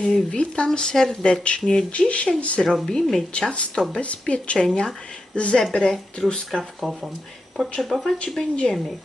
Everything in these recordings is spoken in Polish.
Y, Witam serdecznie. Dzisiaj zrobimy ciasto bez pieczenia zebrę truskawkową. Potrzebować będziemy.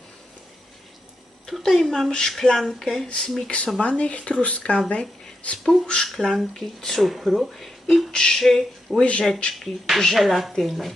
Tutaj mam szklankę zmiksowanych truskawek z pół szklanki cukru i trzy łyżeczki żelatyny.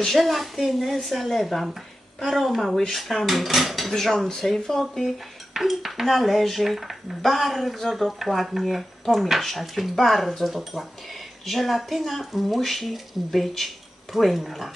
Żelatynę zalewam paroma łyżkami wrzącej wody i należy bardzo dokładnie pomieszać. Bardzo dokładnie. Żelatyna musi być płynna.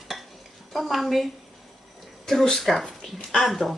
To mamy truskawki, a do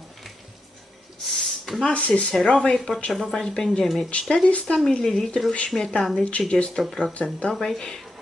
masy serowej potrzebować będziemy 400 ml śmietany 30%,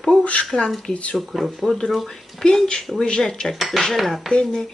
pół szklanki cukru pudru, 5 łyżeczek żelatyny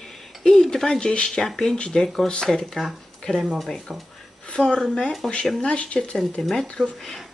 i 25 deko serka kremowego. Formę 18 cm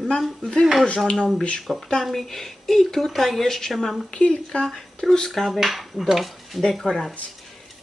mam wyłożoną biszkoptami i tutaj jeszcze mam kilka truskawek do dekoracji.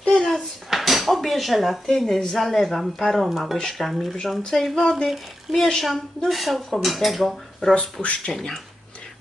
Teraz obie żelatyny zalewam paroma łyżkami wrzącej wody, mieszam do całkowitego rozpuszczenia.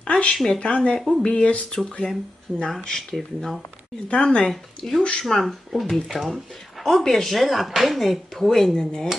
A śmietanę ubiję z cukrem na sztywno. Śmietanę już mam ubitą. Obie żelatyny płynne.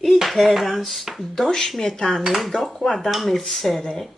I teraz do śmietany dokładamy serek.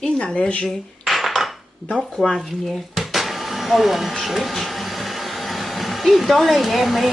I należy dokładnie połączyć i dolejemy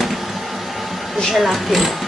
żelatynę.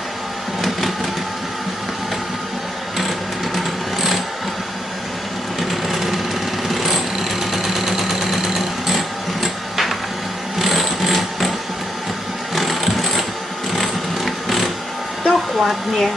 Dokładnie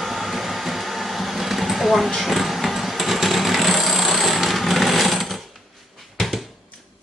łączymy.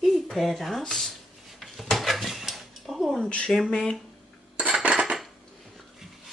I teraz połączymy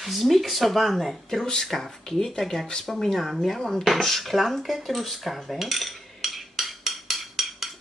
zmiksowane truskawki. Tak jak wspominałam, miałam tu szklankę truskawek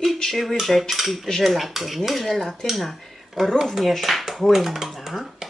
i trzy łyżeczki żelatyny. Żelatyna również płynna.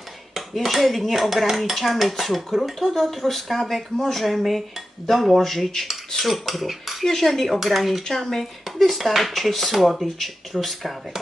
Jeżeli nie ograniczamy cukru, to do truskawek możemy dołożyć cukru. Jeżeli ograniczamy, wystarczy słodycz truskawek.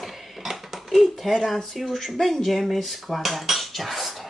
I teraz już będziemy składać ciasto.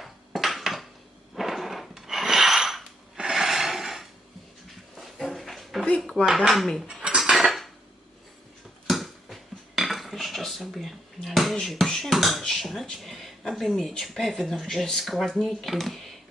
Wykładamy. Jeszcze sobie należy przemieszać, aby mieć pewność, że składniki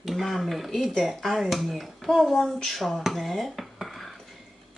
mamy idealnie połączone.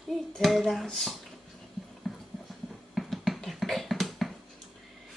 I teraz tak.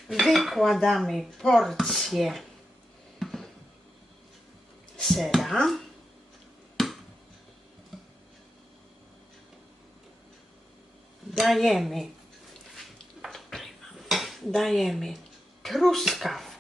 Wykładamy porcję sera. Dajemy dajemy truskawki,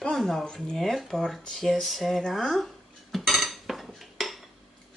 ponownie porcję sera,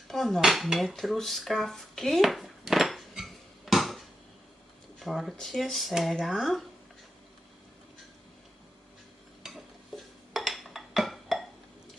ponownie truskawki, porcję sera,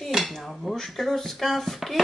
i znowuż truskawki.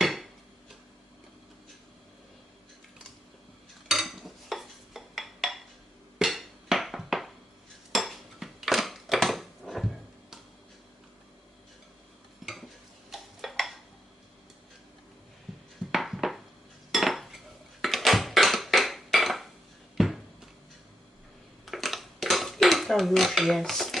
I to już jest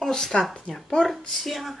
ostatnia porcja.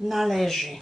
Należy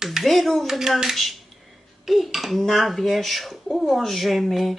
wyrównać i na wierzch ułożymy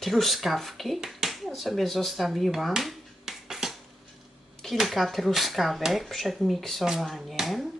truskawki. Ja sobie zostawiłam kilka truskawek przed miksowaniem.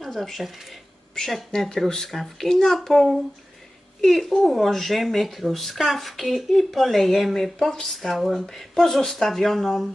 Ja zawsze przetnę truskawki na pół i ułożymy truskawki i polejemy powstałym, pozostawioną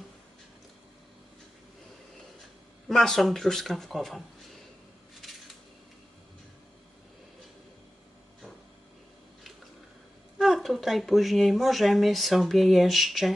masą truskawkową. A tutaj później możemy sobie jeszcze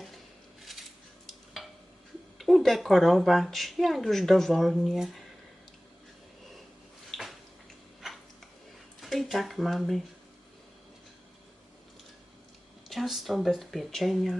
udekorować, jak już dowolnie, I tak mamy ciasto bez pieczenia.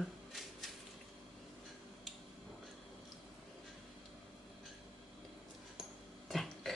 Tak.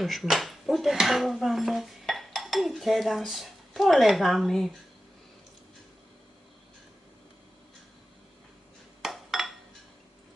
Już mamy udekorowane i teraz polewamy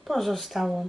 pozostałą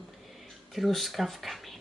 truskawkami.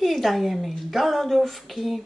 I dajemy do lodówki.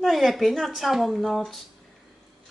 Najlepiej na całą noc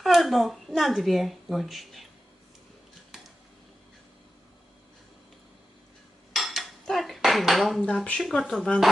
albo na dwie godziny. Tak wygląda przygotowane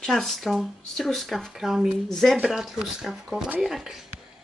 ciasto z truskawkami, zebra truskawkowa, jak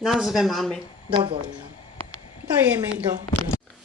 nazwę mamy dowolną. Dajemy do.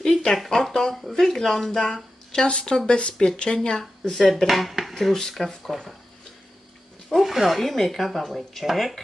I tak oto wygląda ciasto bez pieczenia zebra truskawkowa. Ukroimy kawałeczek.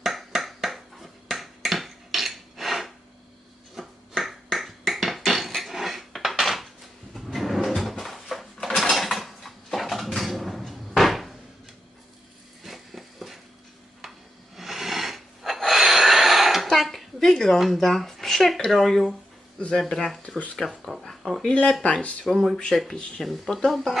Tak wygląda w przekroju zebra truskawkowa. O ile Państwu mój przepis się podoba,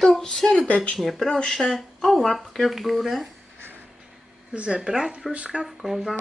to serdecznie proszę o łapkę w górę. Zebra truskawkowa.